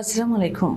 আসসালামু আলাইকুম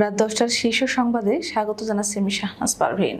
রাত দশটার শীর্ষ সংবাদে স্বাগত জানাচ্ছি আমি শাহনাজ পারভিন।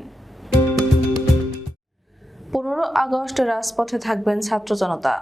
পনেরো আগস্ট রাজপথে থাকবেন ছাত্র জনতা।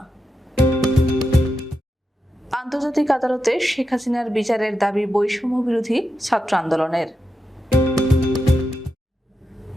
আন্তর্জাতিক আদালতে শেখ হাসিনার বিচারের দাবি বৈষম্য বিরোধী ছাত্র আন্দোলনের।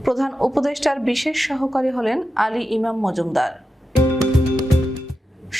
প্রধান উপদেষ্টার বিশেষ সহকারী হলেন আলী ইমাম মজুমদার।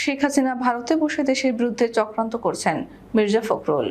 শেখ হাসিনা ভারতে বসে দেশের বিরুদ্ধে চক্রান্ত করছেন মির্জা ফখরুল।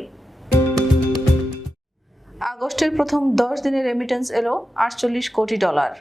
আগস্টের প্রথম দশ দিনের রেমিটেন্স এলো আটচল্লিশ কোটি ডলার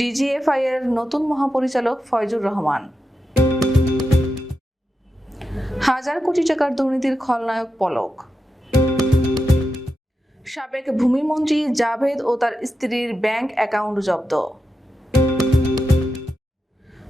ডিজিএফআই এর নতুন মহাপরিচালক ফয়জুর রহমান। হাজার কোটি টাকার দুর্নীতির খলনায়ক পলক। সাবেক ভূমিমন্ত্রী জাভেদ ও তার স্ত্রীর ব্যাংক অ্যাকাউন্ট জব্দ।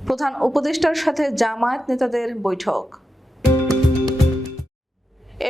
প্রধান উপদেষ্টার সাথে জামায়াত নেতাদের বৈঠক।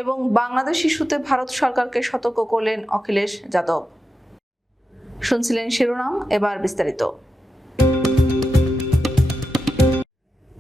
এবং বাংলাদেশ ইস্যুতে ভারত সরকারকে সতর্ক করলেন অখিলেশ যাদব। শুনছিলেন শিরোনাম, এবার বিস্তারিত।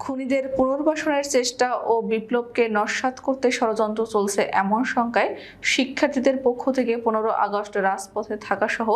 খুনিদের পুনর্বাসনের চেষ্টা ও বিপ্লবকে নস্যাৎ করতে ষড়যন্ত্র চলছে এমন শঙ্কায় শিক্ষার্থীদের পক্ষ থেকে পনেরো আগস্ট রাজপথে থাকা সহ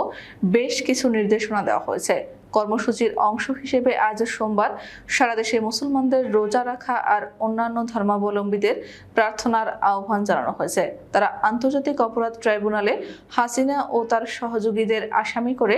বেশ কিছু নির্দেশনা দেওয়া হয়েছে। কর্মসূচির অংশ হিসেবে আজ সোমবার সারা দেশে মুসলমানদের রোজা রাখা আর অন্যান্য ধর্মাবলম্বীদের প্রার্থনার আহ্বান জানানো হয়েছে। তারা আন্তর্জাতিক অপরাধ ট্রাইব্যুনালে হাসিনা ও তার সহযোগীদের আসামি করে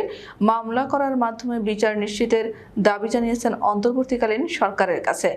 মামলা করার মাধ্যমে বিচার নিশ্চিতের দাবি জানিয়েছেন অন্তর্বর্তীকালীন সরকারের কাছে।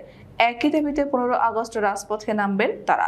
একই দাবিতে পনেরো আগস্ট রাজপথে নামবেন তারা।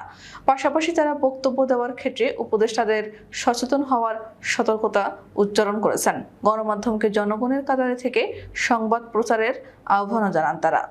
পাশাপাশি তারা বক্তব্য দেওয়ার ক্ষেত্রে উপদেষ্টাদের সচেতন হওয়ার সতর্কতা উচ্চারণ করেছেন। গণমাধ্যমকে জনগণের কাতারে থেকে সংবাদ প্রচারের আহ্বানও জানান তারা।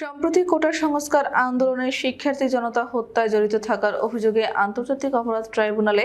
সম্প্রতি কোটা সংস্কার আন্দোলনে শিক্ষার্থী জনতা হত্যায় জড়িত থাকার অভিযোগে আন্তর্জাতিক অপরাধ ট্রাইব্যুনালে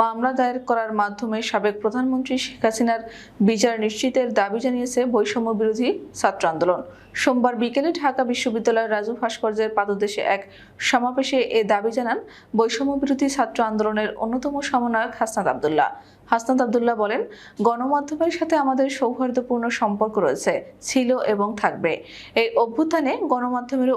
মামলা দায়ের করার মাধ্যমে সাবেক প্রধানমন্ত্রী শেখ হাসিনার বিচার নিশ্চিতের দাবি জানিয়েছে বৈষম্য বিরোধী ছাত্র আন্দোলন। সোমবার বিকেলে ঢাকা বিশ্ববিদ্যালয়ের রাজু ভাস্কর্যের পাদদেশে এক সমাবেশে এ দাবি জানান বৈষম্য বিরোধী ছাত্র আন্দোলনের অন্যতম সমন্বয়ক হাসনাত আবদুল্লাহ। হাসনাত আবদুল্লাহ বলেন, গণমাধ্যমের সাথে আমাদের সৌহার্দ্যপূর্ণ সম্পর্ক রয়েছে, ছিল এবং থাকবে। এই অভ্যুত্থানে গণমাধ্যমেরও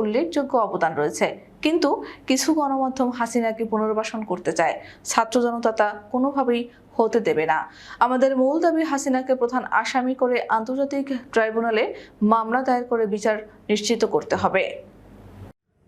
উল্লেখযোগ্য অবদান রয়েছে। কিন্তু কিছু গণমাধ্যম হাসিনাকে পুনর্বাসন করতে চায়। ছাত্র জনতা তা কোনোভাবেই হতে দেবে না। আমাদের মূল দাবি হাসিনাকে প্রধান আসামি করে আন্তর্জাতিক ট্রাইব্যুনালে মামলা দায়ের করে বিচার নিশ্চিত করতে হবে।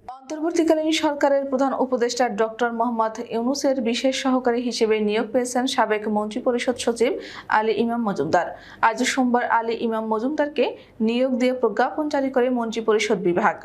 অন্তর্বর্তীকালীন সরকারের প্রধান উপদেষ্টা ডক্টর মোহাম্মদ ইউনুসের বিশেষ সহকারী হিসেবে নিয়োগ পেয়েছেন সাবেক মন্ত্রিপরিষদ সচিব আলী ইমাম মজুমদার। আজ সোমবার আলী ইমাম মজুমদারকে নিয়োগ দিয়ে প্রজ্ঞাপন জারি করে মন্ত্রিপরিষদ বিভাগ।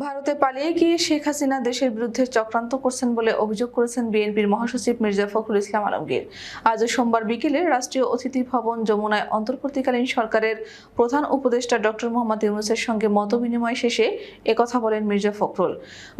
ভারতে পালিয়ে গিয়ে শেখ হাসিনা দেশের বিরুদ্ধে চক্রান্ত করছেন বলে অভিযোগ করেছেন বিএনপির মহাসচিব মির্জা ফখরুল ইসলাম আলমগীর। আজ সোমবার বিকেলে রাষ্ট্রীয় অতিথি ভবন যমুনায় অন্তর্বর্তীকালীন সরকারের প্রধান উপদেষ্টা ডক্টর মোহাম্মদ ইউনুসের সঙ্গে মতবিনিময় শেষে একথা বলেন মির্জা ফখরুল।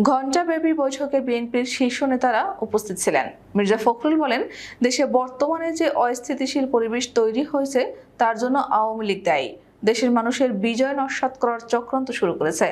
ঘণ্টাব্যাপী বৈঠকে বিএনপির শীর্ষ নেতারা উপস্থিত ছিলেন। মির্জা ফখরুল বলেন, দেশে বর্তমানে যে অস্থিতিশীল পরিবেশ তৈরি হয়েছে, তার জন্য আওয়ামী লীগ দায়ী। দেশের মানুষের বিজয় নস্বাত করার চক্রান্ত শুরু করেছে,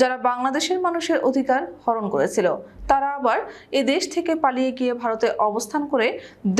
যারা বাংলাদেশের মানুষের অধিকার হরণ করেছিল। তারা আবার এ দেশ থেকে পালিয়ে গিয়ে ভারতে অবস্থান করে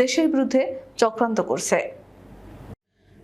দেশের বিরুদ্ধে চক্রান্ত করছে।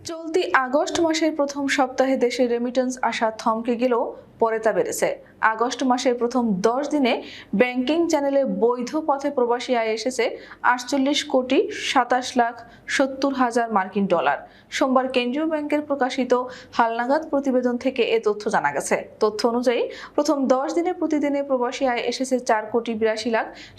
চলতি আগস্ট মাসের প্রথম সপ্তাহে দেশের রেমিটেন্স আসা থমকে গেলেও পরে তা বেড়েছে। আগস্ট মাসের প্রথম দশ দিনে ব্যাংকিং চ্যানেলে বৈধ পথে প্রবাসী আয় এসেছে আটচল্লিশ কোটি সাতাশ লাখ সত্তর হাজার মার্কিন ডলার। সোমবার কেন্দ্রীয় ব্যাংকের প্রকাশিত হালনাগাদ প্রতিবেদন থেকে এ তথ্য জানা গেছে। তথ্য অনুযায়ী, প্রথম দশ দিনে প্রতিদিনে প্রবাসী আয় এসেছে চার কোটি বিরাশি লাখ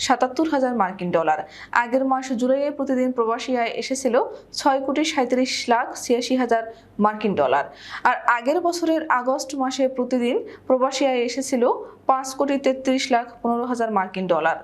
সাতাত্তর হাজার মার্কিন ডলার। আগের মাস জুলাইয়ে প্রতিদিন প্রবাসী আয় এসেছিল ছয় কোটি সাঁত্রিশ লাখ ছিয়াশি হাজার মার্কিন ডলার। আর আগের বছরের আগস্ট মাসে প্রতিদিন প্রবাসী আয় এসেছিল পাঁচ কোটি তেত্রিশ লাখ পনেরো হাজার মার্কিন ডলার।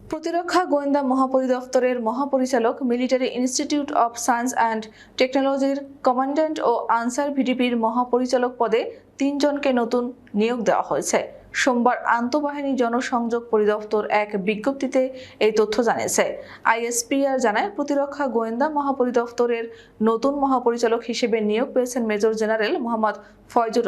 প্রতিরক্ষা গোয়েন্দা মহাপরিদপ্তরের মহাপরিচালক military institute of science and টেকনোলজির কমান্ড্যান্ট ও আনসার ভিডিপির মহাপরিচালক পদে তিনজনকে নতুন নিয়োগ দেওয়া হয়েছে। সোমবার আন্তঃবাহিনী জনসংযোগ পরিদপ্তর এক বিজ্ঞপ্তিতে এই তথ্য জানিয়েছে। আইএসপিআর জানায়, প্রতিরক্ষা গোয়েন্দা মহাপরিদপ্তরের নতুন মহাপরিচালক হিসেবে নিয়োগ পেয়েছেন মেজর জেনারেল মোহাম্মদ ফয়জুর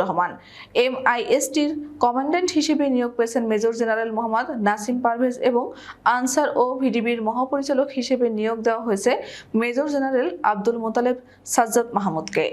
রহমান। এমআইএসটির কমান্ড্যান্ট হিসেবে নিয়োগ পেয়েছেন মেজর জেনারেল মোহাম্মদ নাসিম পারভেজ এবং আনসার ও ভিডিবির মহাপরিচালক হিসেবে নিয়োগ দেওয়া হয়েছে মেজর জেনারেল আব্দুল মোতালেব সাজ্জাদ মাহমুদকে।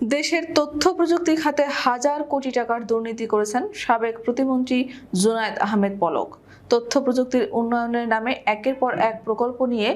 দেশের তথ্য প্রযুক্তি খাতে হাজার কোটি টাকার দুর্নীতি করেছেন সাবেক প্রতিমন্ত্রী জুনায়েদ আহমেদ পলক। তথ্য প্রযুক্তির উন্নয়নের নামে একের পর এক প্রকল্প নিয়ে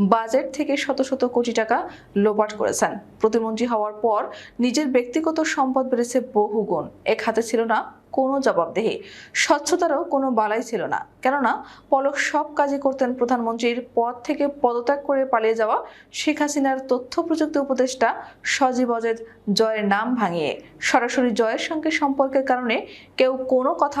বাজেট থেকে শত শত কোটি টাকা লোপাট করেছেন। প্রতিমন্ত্রী হওয়ার পর নিজের ব্যক্তিগত সম্পদ বেড়েছে বহুগুণ। এ খাতে ছিল না কোনো জবাবদেহি। স্বচ্ছতারও কোনো বালাই ছিল না। কেননা, পলক সব কাজই করতেন প্রধানমন্ত্রীর পদ থেকে পদত্যাগ করে পালিয়ে যাওয়া শেখ হাসিনার তথ্য প্রযুক্তি উপদেষ্টা সজীব অজেদ জয়ের নাম ভাঙিয়ে সরাসরি জয়ের সঙ্গে সম্পর্কের কারণে কেউ কোনো কথা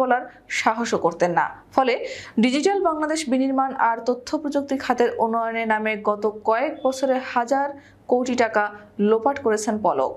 বলার সাহসও করতেন না। ফলে ডিজিটাল বাংলাদেশ বিনির্মাণ আর তথ্য প্রযুক্তি খাতের উন্নয়নের নামে গত কয়েক বছরে হাজার কোটি টাকা লোপাট করেছেন পলক।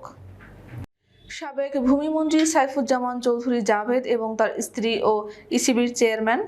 সাবেক ভূমিমন্ত্রী সাইফুজ্জামান চৌধুরী জাভেদ এবং তার স্ত্রী ও ইসিবির চেয়ারম্যান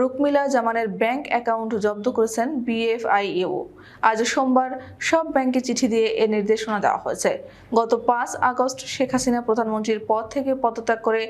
রুকমিলা জামানের ব্যাংক অ্যাকাউন্ট জব্দ করেছেন বিএফআইইউ। আজ সোমবার সব ব্যাংকে চিঠি দিয়ে এ নির্দেশনা দেওয়া হয়েছে। গত পাঁচ আগস্ট শেখ হাসিনা প্রধানমন্ত্রীর পদ থেকে পদত্যাগ করে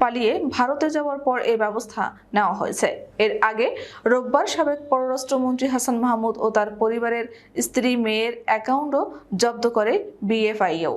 পালিয়ে ভারতে যাওয়ার পর এ ব্যবস্থা নেওয়া হয়েছে। এর আগে রোববার সাবেক পররাষ্ট্রমন্ত্রী হাসান মাহমুদ ও তার পরিবারের স্ত্রী, মেয়ের অ্যাকাউন্টও জব্দ করে বিএফআইইউ।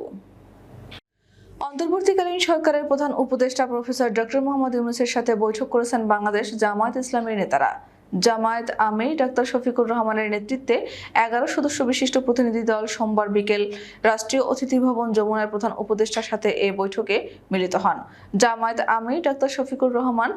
অন্তর্বর্তীকালীন সরকারের প্রধান উপদেষ্টা প্রফেসর ডক্টর মোহাম্মদ ইউনুসের সাথে বৈঠক করেছেন বাংলাদেশ জামায়াত ইসলামের নেতারা। জামায়াত আমির ডাক্তার শফিকুর রহমানের নেতৃত্বে এগারো সদস্য বিশিষ্ট প্রতিনিধি দল সোমবার বিকেল রাষ্ট্রীয় অতিথি ভবন যমুনার প্রধান উপদেষ্টার সাথে এ বৈঠকে মিলিত হন। জামায়াত আমির ডাক্তার শফিকুর রহমান,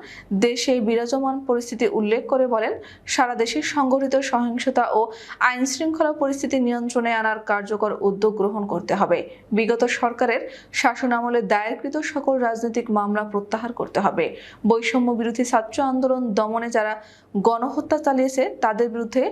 দেশে বিরাজমান পরিস্থিতি উল্লেখ করে বলেন, সারা দেশে সংগঠিত সহিংসতা ও আইন শৃঙ্খলা পরিস্থিতি নিয়ন্ত্রণে আনার কার্যকর উদ্যোগ গ্রহণ করতে হবে। বিগত সরকারের শাসন আমলে দায়েরকৃত সকল রাজনৈতিক মামলা প্রত্যাহার করতে হবে। বৈষম্য বিরোধী ছাত্র আন্দোলন দমনে যারা গণহত্যা চালিয়েছে, তাদের বিরুদ্ধে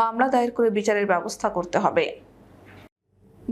মামলা দায়ের করে বিচারের ব্যবস্থা করতে হবে।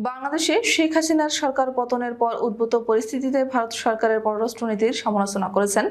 বাংলাদেশে শেখ হাসিনার সরকার পতনের পর উদ্ভূত পরিস্থিতিতে ভারত সরকারের পররাষ্ট্রনীতির সমালোচনা করেছেন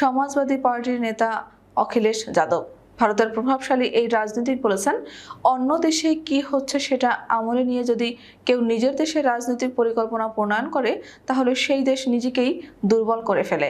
সমাজবাদী পার্টির নেতা অখিলেশ যাদব। ভারতের প্রভাবশালী এই রাজনীতিক বলেছেন, অন্য দেশে কি হচ্ছে সেটা আমলে নিয়ে যদি কেউ নিজের দেশের রাজনৈতিক পরিকল্পনা প্রণয়ন করে, তাহলে সেই দেশ নিজেকেই দুর্বল করে ফেলে।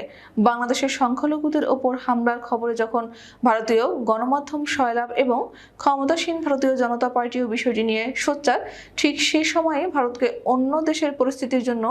বাংলাদেশের সংখ্যালঘুদের ওপর হামলার খবরে যখন ভারতীয় গণমাধ্যম সয়লাভ এবং ক্ষমতাসীন ভারতীয় জনতা পার্টিও বিষয়টি নিয়ে সোচ্চার, ঠিক সেই সময়ে ভারতকে অন্য দেশের পরিস্থিতির জন্য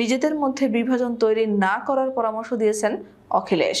নিজেদের মধ্যে বিভাজন তৈরি না করার পরামর্শ দিয়েছেন অখিলেশ।